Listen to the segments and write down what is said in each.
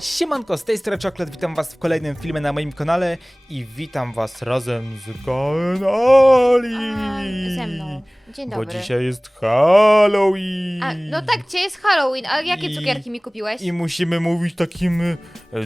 Siemanko, z tej strony Czoklet, witam was w kolejnym filmie na moim kanale i witam was razem z Gaenali! A, ze mną. Dzień Bo dobry. dzisiaj jest Halloween! A, no tak, dzisiaj jest Halloween, a jakie I- cukierki mi kupiłeś? I musimy mówić takim e,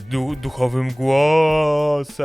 du duchowym głosem.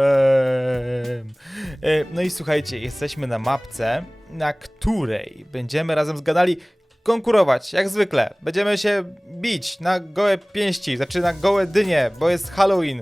E, No i słuchajcie, jesteśmy na mapce, na której będziemy razem z Ganali konkurować, jak zwykle. Będziemy się bić na gołe pięści, znaczy na gołe dynie, bo jest Halloween.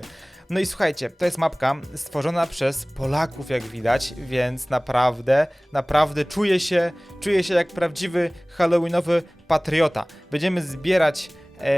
No i słuchajcie, to jest mapka stworzona przez Polaków, jak widać, więc naprawdę, naprawdę czuję się, czuję się jak prawdziwy halloweenowy patriota. Będziemy zbierać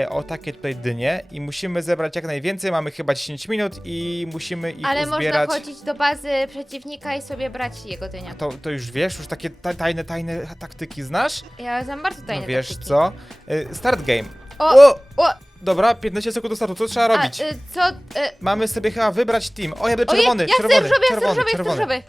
o takie tutaj dynie i musimy zebrać jak najwięcej. Mamy chyba 10 minut i musimy ich Ale uzbierać. można chodzić do bazy przeciwnika i sobie brać jego dynię. To, to już wiesz, już takie ta, tajne, tajne taktyki znasz? Ja znam bardzo tajne no wiesz taktyki. co? E, Start game. O, O! o, Dobra, 15 sekund do startu, co trzeba a, robić? y, co? Y, Mamy sobie chyba wybrać team. O, ja będę czerwony, ja chcę czerwony, różowy, ja chcę czerwony, ja chcę czerwony. różowy.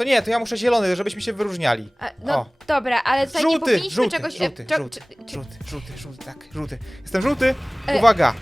To nie, to ja muszę zielony, żebyśmy się wyróżniali. A, no O. dobra, ale tutaj nie Żółty, powinniśmy żółty, czegoś... e, żółty, czo- żółty, czy- czy- żółty, żółty, żółty, tak, żółty. Jestem żółty. E, Uwaga.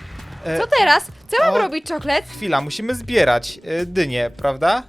E, Co teraz? Co mam o. robić, czoklet? Chwila, musimy zbierać e, dynie, prawda?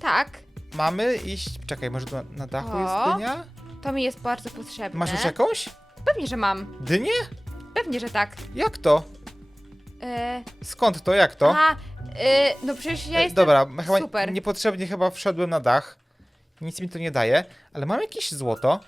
Tak, Mamy iść. Czekaj, może tu na, na dachu O. jest dynia? to mi jest bardzo potrzebne. Masz już jakąś? Pewnie, że mam. Dynię? Pewnie, że tak. Jak to? E, Skąd to? Jak to? a, e, no przecież ja E, jestem... Dobra, chyba super. niepotrzebnie chyba wszedłem na dach. Nic mi to nie daje, ale mam jakieś złoto.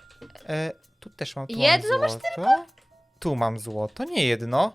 E, tu też mam, tu Jedno mam masz złoto. Tu mam złoto, nie jedno.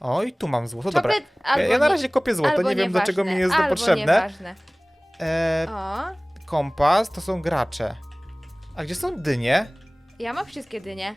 O, i tu mam złoto. Dobra, ja, albo ja na nie- razie kopię złoto, albo nie wiem do czego mi nieważne, jest to albo potrzebne. Nieważne. E, O, kompas to są gracze. A gdzie są dynie? ja mam wszystkie dynie.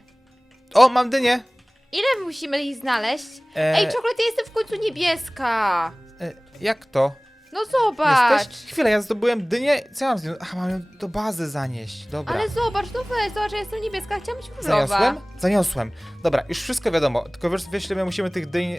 O, mam dynię! Ile musimy ich znaleźć? E, Ej, ja jestem w końcu niebieska. e, jak to? No zobacz. Jesteś? Chwilę, ja zdobyłem dynię. Co ja mam z nią? Aha, mam ją do bazy zanieść. Dobra. Ale zobacz, no weź, zobacz, ja jestem niebieska, chciałam być różowa. Zaniosłem? Zaniosłem. Dobra, już wszystko wiadomo. Tylko wiesz, wiesz ile my musimy tych dyń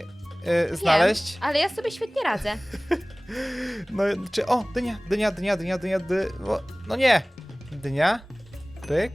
e, znaleźć? Ale ja sobie świetnie radzę. No, czy... O, dynia, dynia, dynia, dynia, dynia, dy... o, No nie! Dynia. Pyk,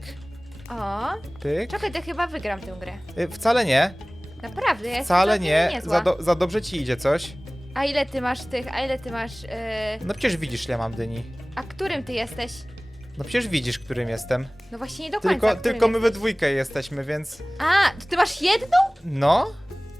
O, pyk. czekaj, to chyba wygram tę grę. E, wcale nie. Naprawdę, ja jestem Wcale całkiem nie. niezła. Za, do, za dobrze ci idzie coś. A ile ty masz tych, a ile ty masz, yy... No przecież widzisz, ile mam dyni. a którym ty jesteś? No przecież widzisz, którym jestem. No właśnie nie do końca, Tylko, tylko my we dwójkę jesteśmy, więc... A, to ty masz jedną? No,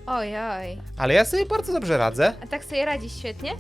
Oj, oj. ale ja sobie bardzo dobrze radzę. A tak sobie radzisz świetnie?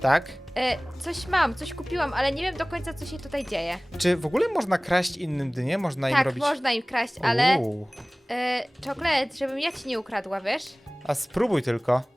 Tak. E, coś mam, coś kupiłam, ale nie wiem do końca, co się tutaj dzieje. Czy w ogóle można kraść innym dynie? Można im tak, robić... można im kraść, ale Uuu. e, czoklet, żebym ja ci nie ukradła, wiesz? A spróbuj tylko.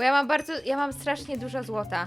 Bo ja mam bardzo, ja mam strasznie dużo złota.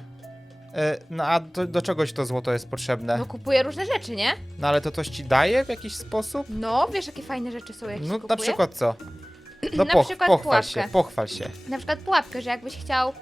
E, no a do, do czegoś to złoto jest potrzebne? No kupuję różne rzeczy, nie? No ale to coś ci daje w jakiś sposób? No, wiesz jakie fajne rzeczy są, jak się No kupuje? na przykład co? No Na poch, przykład pochwal pułapkę. się, pochwal się. Na przykład pułapkę, że jakbyś chciał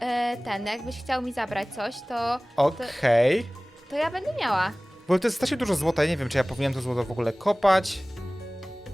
e, ten, jakbyś chciał mi zabrać coś, to, Okej. to ja będę miała. Bo to jest strasznie dużo złota, ja nie wiem czy ja powinienem to złoto w ogóle kopać,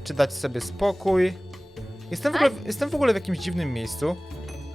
czy dać sobie spokój. Jestem w ogóle, jestem w ogóle w jakimś dziwnym miejscu.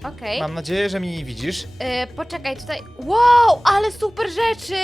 Okej. Mam nadzieję, że mnie nie widzisz. E, poczekaj, tutaj. Wow, ale super rzeczy!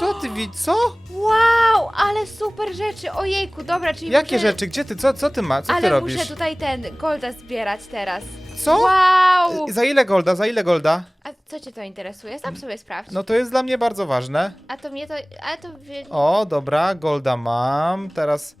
Co ty wi... co? Wow, ale super rzeczy! Ojejku, dobra, czyli Jakie muszę, rzeczy? Gdzie ty? Co, co ty ma? Co ty ale robisz? muszę tutaj ten golda zbierać teraz. Co? Wow! Y, Za ile golda? Za ile golda? A co cię to interesuje? Sam sobie sprawdź. No to jest dla mnie bardzo ważne. A to mnie to. A to. wie- O, dobra, golda mam. Teraz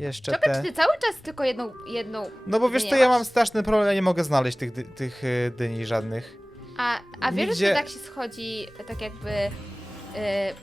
jeszcze Czekaj, te... czy ty cały czas tylko jedną. jedną No bo wiesz co, ja wymieniałaś? mam straszny problem, ja nie mogę znaleźć tych, dy, tych y, dyni żadnych. A, a wiesz, Nigdzie- że tak się schodzi tak jakby y,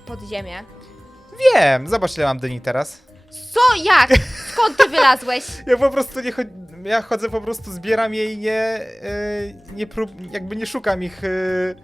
pod ziemię? Wiem, zobacz ile mam dyni teraz. Co? Jak? Skąd ty wylazłeś? Ja po prostu nie chodzi... Ja chodzę po prostu, zbieram je i nie... y, nie prób... jakby nie szukam ich... y,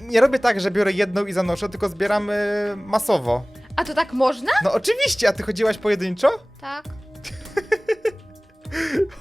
nie robię tak, że biorę jedną i zanoszę, tylko zbieram y, masowo. A to tak można? No oczywiście, a ty chodziłaś pojedynczo? Tak.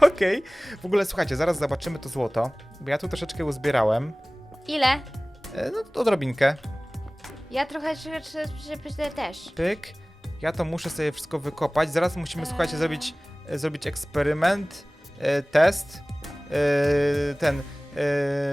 Okej. W ogóle słuchajcie, zaraz zobaczymy to złoto, bo ja tu troszeczkę uzbierałem. Ile? E, no odrobinkę. Ja trochę rzeczy też. Pyk. Ja to muszę sobie wszystko wykopać. Zaraz musimy, słuchajcie, Eee. zrobić, e, zrobić eksperyment, e, test, e, ten e,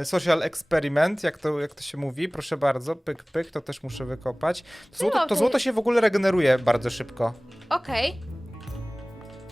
social experiment, jak to, jak to się mówi. Proszę bardzo, pyk, pyk, to też muszę wykopać. To złoto, No, to to- złoto się w ogóle regeneruje bardzo szybko. Okej.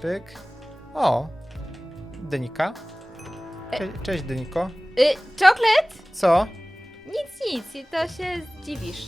Pyk. O, Denika. E- Cze cześć, Deniko. Y, czoklet? Co? Nic, nic, i to się zdziwisz.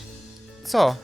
Co?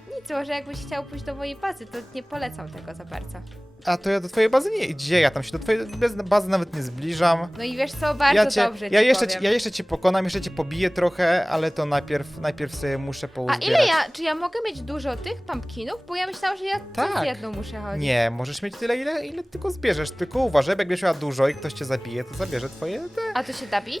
Nic, może jakbyś chciał pójść do mojej bazy, to nie polecam tego za bardzo. A to ja do twojej bazy nie. Gdzie ja tam się do twojej bazy nawet nie zbliżam. No i wiesz co, bardzo ja cię, dobrze ja ci jeszcze, powiem. ci, ja jeszcze cię pokonam, jeszcze cię pobiję trochę, ale to najpierw, najpierw sobie muszę A pouzbierać. ile ja, czy ja mogę mieć dużo tych pumpkinów? Bo ja myślałam, że ja Tak. tak. z jedną muszę chodzić. Nie, możesz mieć tyle, ile, ile tylko zbierzesz. Tylko uważaj, bo jak będziesz miała dużo i ktoś cię zabije, to zabierze twoje te... A to się da bić?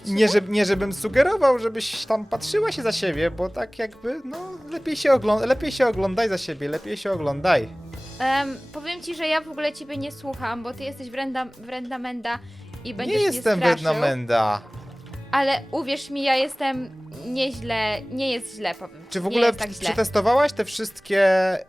Nie, że, nie żebym sugerował, żebyś tam patrzyła się za siebie, bo tak jakby, no, lepiej się, ogląd lepiej się oglądaj za siebie, lepiej się oglądaj. Em, powiem ci, że ja w ogóle ciebie nie słucham, bo ty jesteś wrenda, wrenda menda i będziesz nie mnie jestem straszył. Bedna Menda. Ale uwierz mi, ja jestem nieźle, nie jest źle, powiem. Czy w nie ogóle jest tak źle. przetestowałaś te wszystkie,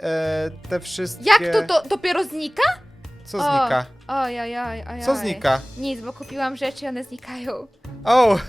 e, te wszystkie... Jak to, to dopiero znika? Co znika? Oj, oj, oj, oj. Co oj. znika? Nic, bo kupiłam rzeczy i one znikają. O, Oj,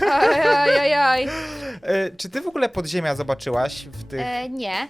oj, oj, oj. e, czy ty w ogóle podziemia zobaczyłaś w tych... E, nie.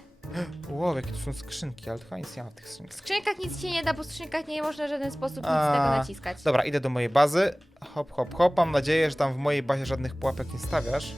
Jakie tu są skrzynki, ale chyba nic nie ma w tych skrzynkach. W skrzynkach nic się nie da, bo w skrzynkach nie można w żaden sposób nic A, tego naciskać. Dobra, idę do mojej bazy. Hop, hop, hop. Mam nadzieję, że tam w mojej bazie żadnych pułapek nie stawiasz.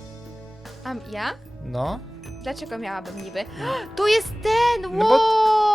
A ja? No. Dlaczego miałabym niby? Tu jest ten! Wow! No bo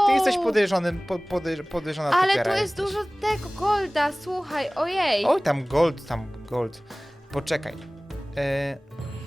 Ty jesteś podejrzany, po, podejrz, podejrzana Ale typiara tu jest jesteś. dużo tego golda, słuchaj, ojej. Oj, tam gold, tam gold. Poczekaj. E,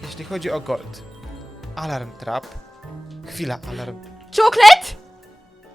jeśli chodzi o gold. Alarm trap. Chwila, alarm. Czoklet?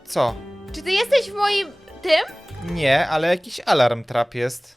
Co? Czy ty jesteś w moim tym? Nie, ale jakiś alarm trap jest.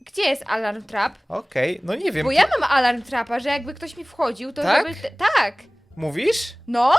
Gdzie jest alarm trap? Okej, no nie wiem. Bo ja mam alarm trapa, że jakby ktoś mi wchodził, to Tak? żeby... Te... Tak! Mówisz? No?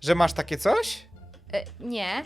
Że masz takie coś? E, nie.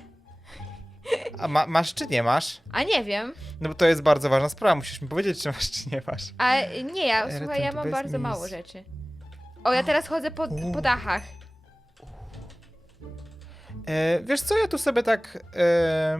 A ma, masz czy nie masz? A nie wiem. No bo to jest bardzo ważna sprawa, musisz mi powiedzieć, czy masz, czy nie masz. A e, nie, ja, słuchaj, ja to mam bardzo mało rzeczy. O, ja teraz chodzę po, po dachach. E, wiesz co, ja tu sobie tak... E,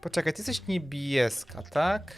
poczekaj, ty jesteś niebieska, tak?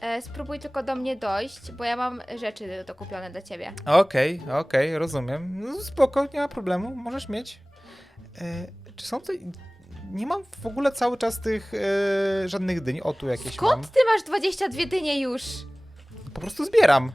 E, spróbuj tylko do mnie dojść, bo ja mam rzeczy dokupione dla ciebie. Okej, okej, rozumiem. No spoko, nie ma problemu, możesz mieć. E, czy są to... Nie mam w ogóle cały czas tych e, żadnych dyń. O, tu jakieś mam. Skąd ty masz 22 dynie już? Po prostu zbieram.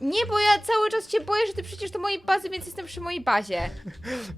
Nie, bo ja cały czas się boję, że ty przecież do mojej bazy, więc jestem przy mojej bazie.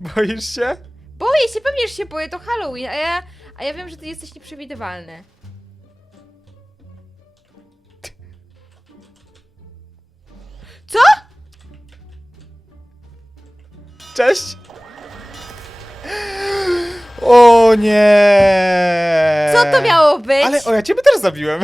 Boisz się? Boję się, pewnie, że się boję, to Halloween, a ja, a ja wiem, że ty jesteś nieprzewidywalny. Co? Cześć! O nie! Co to miało być? Ale o, ja ciebie też zabiłem.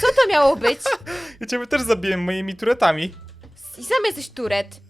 Co to miało być? Ja ciebie też zabiłem moimi turetami. I sam jesteś turet.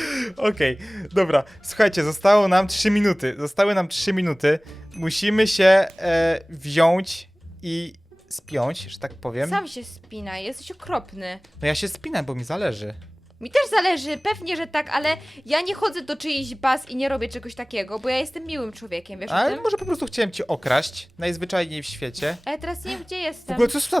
Okej, dobra. Słuchajcie, zostało nam 3 minuty. Zostały nam 3 minuty. Musimy się e, wziąć i spiąć, że tak powiem. Sam się spinaj, jesteś okropny. No ja się spinam, bo mi zależy. Mi też zależy, pewnie, że tak, ale ja nie chodzę do czyichś baz i nie robię czegoś takiego, bo ja jestem miłym człowiekiem, wiesz o Ale tym? może po prostu chciałem cię okraść. Najzwyczajniej w świecie. Ale teraz nie wiem, gdzie W jestem. ogóle co są za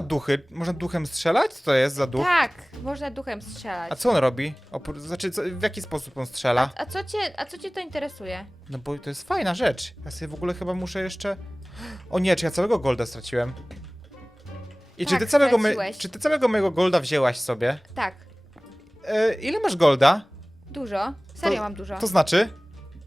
duchy? Można duchem strzelać? Co to jest za duch? Tak, można duchem strzelać. A co on robi? Oprócz, znaczy, co, w jaki sposób on strzela? A co cię, a co cię to interesuje? No bo to jest fajna rzecz. Ja sobie w ogóle chyba muszę jeszcze... O nie, czy ja całego golda straciłem? I czy, Tak, ty całego me... straciłeś. czy ty całego mojego golda wzięłaś sobie? Tak, E, ile masz golda? dużo. Serio To- mam dużo. To znaczy?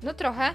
No trochę.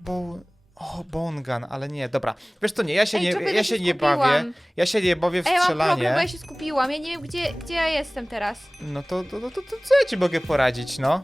Bo... O, bongan, ale nie, dobra. Wiesz co, nie, ja się Ej, nie, ja ja się się nie bawię. skupiłam. Ja się nie bawię w Ej, ja mam problem, bo strzelanie. ja się skupiłam. Ja nie wiem, gdzie, gdzie ja jestem teraz. No to, to, to, to, to co ja ci mogę poradzić, no?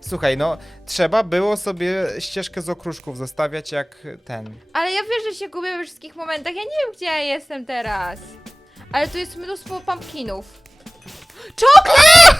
Słuchaj, no, trzeba było sobie ścieżkę z okruszków zostawiać jak ten. Ale ja wiesz, że się gubię we wszystkich momentach. Ja nie wiem, gdzie ja jestem teraz. Ale tu jest mnóstwo pumpkinów. Czoklet!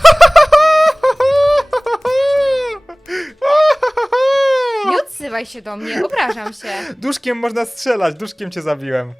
Nie odzywaj się do mnie, obrażam się. Duszkiem można strzelać, duszkiem cię zabiłem.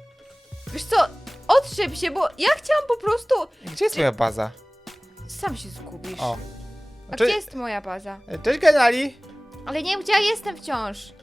Wiesz co, otrzep się, bo ja chciałam po prostu... Gdzie jest moja baza? Sam się zgubisz. O. A gdzie jest moja baza? Cześć Genali! Ale nie wiem, gdzie ja jestem wciąż.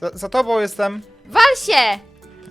Za, za tobą jestem. Wal się!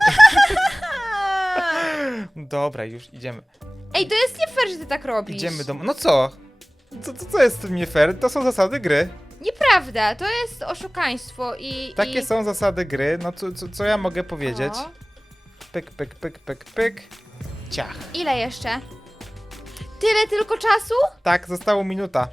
Dobra, już idziemy. Ej, to jest nie fair, że ty tak robisz. Idziemy do... No co? Co, co, co jest nie fair? To są zasady gry. Nieprawda, to jest oszukaństwo i... Takie i... są zasady gry. No co, co, co ja mogę powiedzieć? O. Pyk, pyk, pyk, pyk, pyk. Ciach. Ile jeszcze? Tyle tylko czasu? Tak, zostało minuta.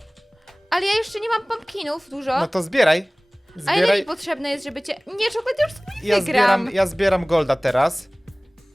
Ale ja jeszcze nie mam pumpkinów dużo. No to zbieraj. A ile mi Zbieraj. potrzebne jest, żeby cię... Nie, czekaj, już sobie Ja wygram. zbieram, ja zbieram golda teraz.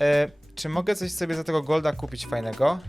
E, czy mogę coś sobie za tego golda kupić fajnego?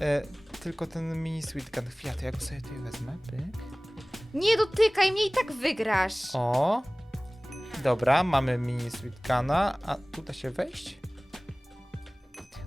E, tylko ten mini sweet gun. Chwila, to ja go sobie tutaj wezmę. Pyk. Nie dotykaj mnie i tak wygrasz. O. Dobra, mamy mini sweet guna. A tu da się wejść?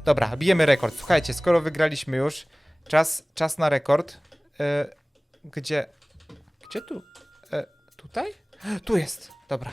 Dobra, bijemy rekord. Słuchajcie, skoro wygraliśmy już, czas, czas na rekord. E, gdzie? Gdzie tu? E, tutaj? Tu jest. Dobra.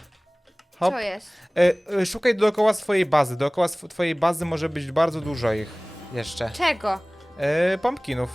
Hop. Co jest? E, e, szukaj dookoła swojej bazy. Dookoła sw twojej bazy może być bardzo dużo ich jeszcze. Czego? E, pumpkinów.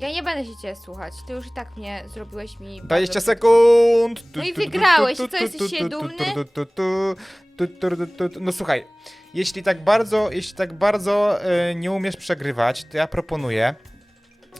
Ja nie będę się cię słuchać. Ty już i tak mnie zrobiłeś mi. 20 bardzo sekund! No i wygrałeś. Co, jesteś dzisiaj dumny? No słuchaj, jeśli tak bardzo, jeśli tak bardzo e, nie umiesz przegrywać, to ja proponuję,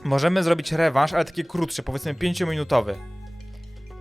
możemy zrobić rewanż, ale taki krótszy, powiedzmy 5-minutowy. brzydko.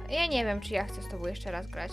Ja nie wiem, czy ja chcę z tobą jeszcze raz grać.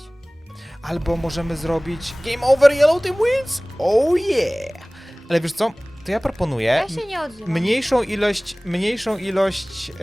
Albo możemy zrobić Game Over Yellow Team Wins! Oh yeah! Ale wiesz co, to ja proponuję Ja się nie odzywam. mniejszą ilość, mniejszą ilość e,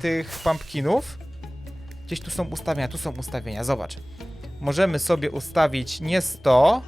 tych pumpkinów. Gdzieś tu są ustawienia, tu są ustawienia, zobacz. Możemy sobie ustawić nie 100,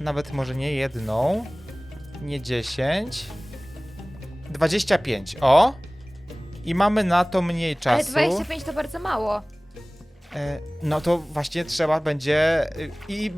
nawet może nie jedną, nie 10, 25, o! I mamy na to mniej Ale czasu. 25 to bardzo mało. E, No to właśnie trzeba będzie. y, I,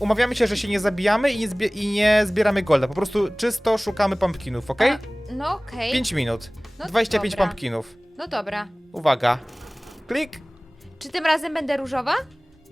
umawiamy się, że się nie zabijamy i nie, zbie, i nie zbieramy golda. Po prostu czysto szukamy pumpkinów, ok? A, No okej. 5 minut. No 25 dobra. pumpkinów. No dobra. Uwaga. Klik. Czy tym razem będę różowa?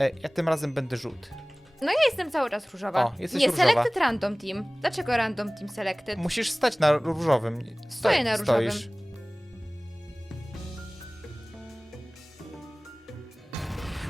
E, ja tym razem będę żółty. No ja jestem cały czas różowa. O, jesteś nie, różowa. Selected Random Team. Dlaczego Random Team Selected? Musisz stać na różowym. Stoję na różowym. Stoisz.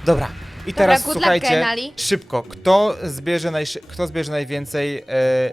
Dobra. I Dobra, teraz good luck, słuchajcie, Kenali. szybko, kto zbierze, najszy- kto zbierze najwięcej, e,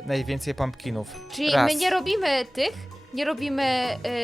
najwięcej pumpkinów? Czyli Raz. my nie robimy tych? Nie robimy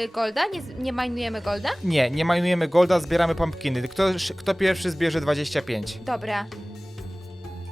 y, golda? Nie, z- nie minujemy golda? Nie, nie majnujemy golda, zbieramy pumpkiny. Kto, kto pierwszy zbierze 25? Dobra.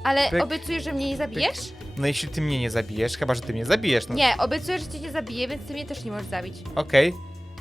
Ale Pyk. obiecujesz, że mnie nie zabijesz? No jeśli ty mnie nie zabijesz, chyba że ty mnie zabijesz, no Nie, obiecuję, że cię nie zabiję, więc ty mnie też nie możesz zabić. okej.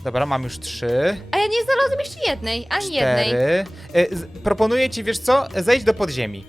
Dobra, mam już trzy, A ja nie znalazłem jeszcze jednej, ani jednej. cztery. E, z, proponuję ci, wiesz co, zejdź do podziemi.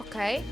Okej.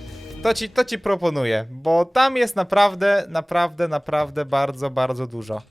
To ci, to ci proponuję, bo tam jest naprawdę, naprawdę, naprawdę bardzo, bardzo dużo.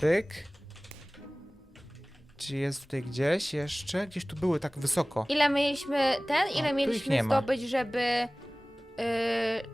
Pyk. Czy jest tutaj gdzieś jeszcze? Gdzieś tu były tak wysoko. Ile mieliśmy ten? Ile tu ich mieliśmy nie ma. zdobyć, żeby.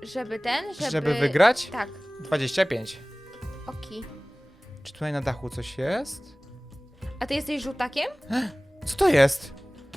y, żeby ten? Żeby, Żeby wygrać? Tak, 25. oki. Czy tutaj na dachu coś jest? A ty jesteś żółtakiem? Co to jest?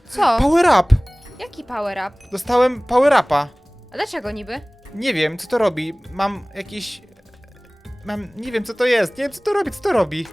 Co? Power up! Jaki power up? Dostałem power upa. A dlaczego niby? Nie wiem, co to robi. Mam jakiś. Mam. Nie wiem, co to jest. Nie wiem, co to robi, co to robi.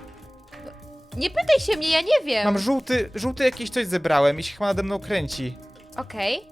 Nie pytaj się mnie, ja nie wiem. Mam żółty. Żółty jakiś coś zebrałem i się chyba nade mną kręci. Okej.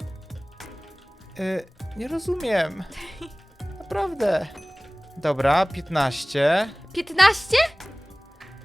Y, nie rozumiem. Naprawdę. Dobra, 15. 15?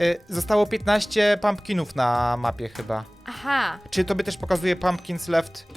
Y, zostało 15 pumpkinów na mapie chyba. Aha. Czy tobie też pokazuje pumpkins left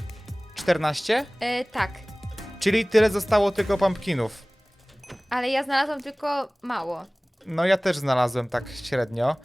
14? Y, tak. Czyli tyle zostało tylko pumpkinów. Ale ja znalazłam tylko mało. No ja też znalazłem tak średnio.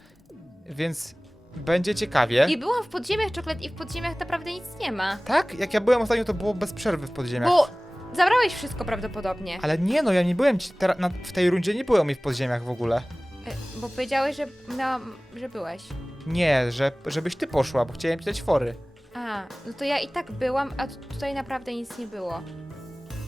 Więc będzie ciekawie. I byłam w podziemiach czoklet i w podziemiach naprawdę nic nie ma. Tak? Jak ja byłem ostatnio, to było bez przerwy w podziemiach. Bo zabrałeś wszystko prawdopodobnie. Ale nie no, ja nie byłem ci tera- na, w tej rundzie nie byłem mi w podziemiach w ogóle. Y, bo powiedziałeś, że miałam, że byłeś. Nie, że, żebyś ty poszła, bo chciałem ci dać fory. A, no to ja i tak byłam, a tutaj naprawdę nic nie było.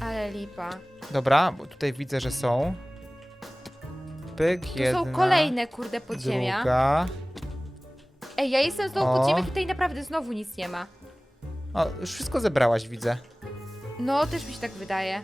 Ale lipa. Dobra, bo tutaj widzę, że są. Pyk, Tu jedna, są kolejne, kurde, podziemia. druga. Ej, ja jestem znowu O. w podziemiach i tutaj naprawdę znowu nic nie ma. O, już wszystko zebrałaś, widzę. No, też mi się tak wydaje.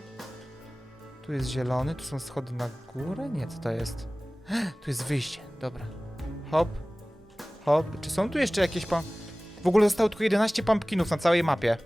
Tu jest zielony, tu są schody na górę? Nie, co to jest? Tu jest wyjście, dobra. Hop, hop. Czy są tu jeszcze jakieś pam... W ogóle zostało tylko 11 pumpkinów na całej mapie.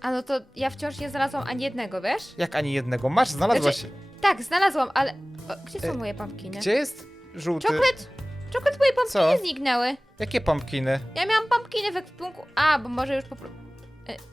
A no to ja wciąż nie znalazłam ani jednego, wiesz? Jak ani jednego? Masz, znalazłaś. Znaczy, Tak, znalazłam, ale... O, gdzie są E, moje pumpkiny? Gdzie jest żółty? Czoklet! Czoklet, moje pumpkiny Co? zniknęły. Jakie pumpkiny? Ja miałam pumpkiny w ekwipunku. A, bo może już po pro- E,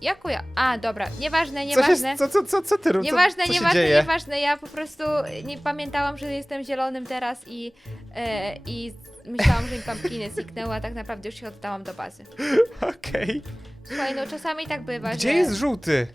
Jaku ja? A, dobra, nieważne, Co, nieważne. się, co, co, co, co ty robisz? Nieważne, co, co nieważne, dzieje? nieważne. Ja po prostu nie pamiętałam, że jestem zielonym teraz i, e, i myślałam, że mi pumpkiny zniknęły, a tak naprawdę już się oddałam do bazy. Okej. Słuchaj, no czasami tak bywa, Gdzie że... jest żółty?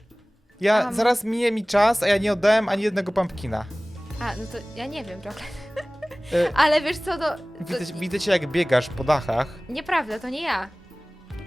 Ja, zaraz mije mi czas, a ja nie oddałem ani jednego pumpkina. A, no to ja nie wiem. E, Ale wiesz co, to... to widzę, widzę cię jak biegasz po dachach. Nieprawda, to nie ja.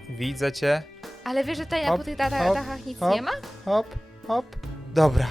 Widzę cię. Ale wiesz, że tutaj Hop, po tych data, hop, dachach nic hop. nie ma? Hop, hop. Dobra,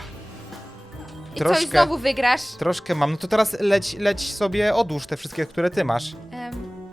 I Troszkę. coś znowu wygrasz? troszkę mam. No to teraz leć, leć sobie, odłóż te wszystkie, które ty masz. Em,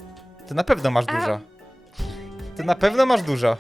Ty na pewno masz A. dużo. Ty na pewno masz dużo.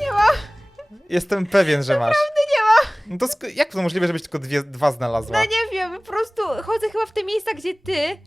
nie ma. Jestem pewien, że masz. nie ma. No to sk- jak to możliwe, żebyś tylko dwie, dwa znalazła? No nie wiem, po prostu chodzę chyba w te miejsca, gdzie ty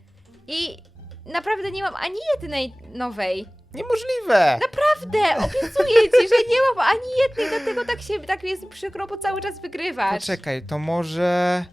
i naprawdę nie mam ani jednej nowej. Niemożliwe! Naprawdę, obiecuję ci, że nie mam ani jednej, dlatego tak się, tak jest mi przykro, bo cały czas wygrywasz. Poczekaj, to może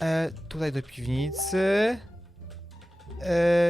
e, tutaj do piwnicy. E,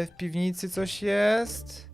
w piwnicy coś jest.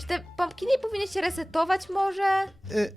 Czy te pumpkiny powinny się resetować może? E,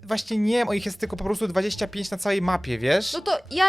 właśnie nie, o ich jest tylko po prostu 25 na całej mapie, wiesz? No to ja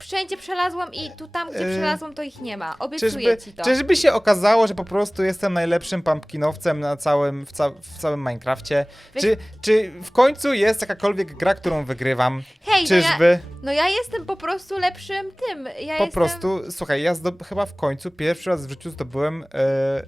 wszędzie przelazłam i tu tam, gdzie Yy, przelazłam, to ich nie ma. Obiecuję Czyżby, ci to. czyżby się okazało, że po prostu jestem najlepszym pumpkinowcem na całym, w, ca w całym Minecrafcie? Czy, czy w końcu jest jakakolwiek gra, którą wygrywam? Hej, no ja, Czyżby? no ja jestem po prostu lepszym tym. Ja Po jestem... prostu, słuchaj, ja chyba w końcu pierwszy raz w życiu zdobyłem. E,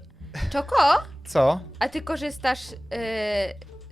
Czoko? co? A ty korzystasz yy,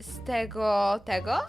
z tego, tego?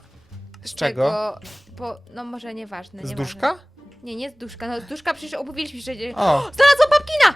Z czego? Tego, bo, no może nieważne. Z nieważne. duszka? Nie, nie z duszka. No z duszka przecież omówiliśmy, że... O, Znalazłam pumpkina!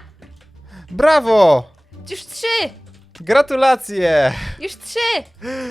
brawo! Już trzy! Gratulacje! Już trzy!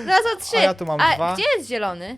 Znalazłam trzy! A ja tu mam A dwa. gdzie jest zielony?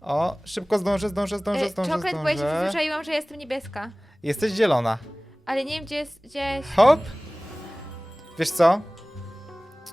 O, szybko zdążę, zdążę, zdążę, E, zdążę, Czoklet, bo ja się zdążę. przyzwyczaiłam, że jestem niebieska. Jesteś zielona. Ale nie wiem, gdzie jest... Gdzie jest... Hop! Wiesz co?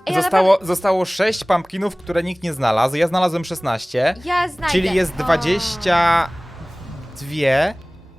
Ej, ja Zostało, zostało 6 pumpkinów, które nikt nie znalazł. Ja znalazłem 16. Ja znajdę. Czyli jest O. 22.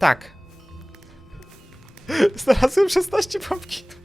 Tak. Znalazłem 16 pumpkinów.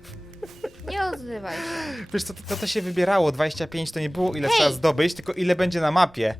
Nie odzywaj się. Wiesz co, to, to, to się wybierało. 25 to nie było ile Hej! trzeba zdobyć, tylko ile będzie na mapie.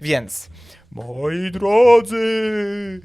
Więc. Moi drodzy,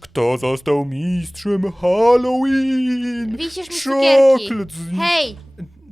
kto został mistrzem Halloween? Wisisz mi cukierki. Czoklet z... Hej!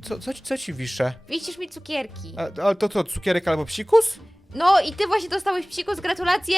co, co, co ci wiszę? Wisisz mi cukierki. A, ale to co, cukierek albo psikus? No i ty właśnie dostałeś psikus, gratulacje.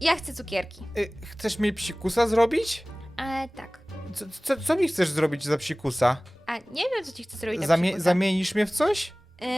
Ja chcę cukierki. Y, chcesz mi psikusa zrobić? E, tak. Co, co, co mi chcesz zrobić za psikusa? A nie wiem, co ci chcę zrobić na Zamie psikusa. zamienisz mnie w coś?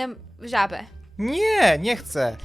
Ym, żabę. Nie, nie chcę.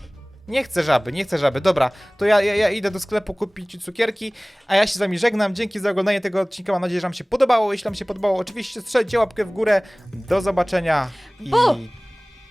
Nie chcę żaby, nie chcę żaby. Dobra, to ja, ja, ja idę do sklepu kupić cukierki, a ja się z wami żegnam. Dzięki za oglądanie tego odcinka. Mam nadzieję, że wam się podobało. Jeśli wam się podobało, oczywiście strzelcie łapkę w górę. Do zobaczenia. I... Bu!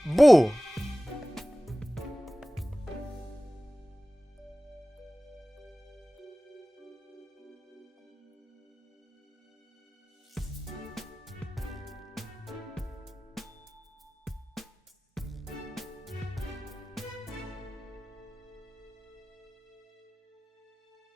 Bu!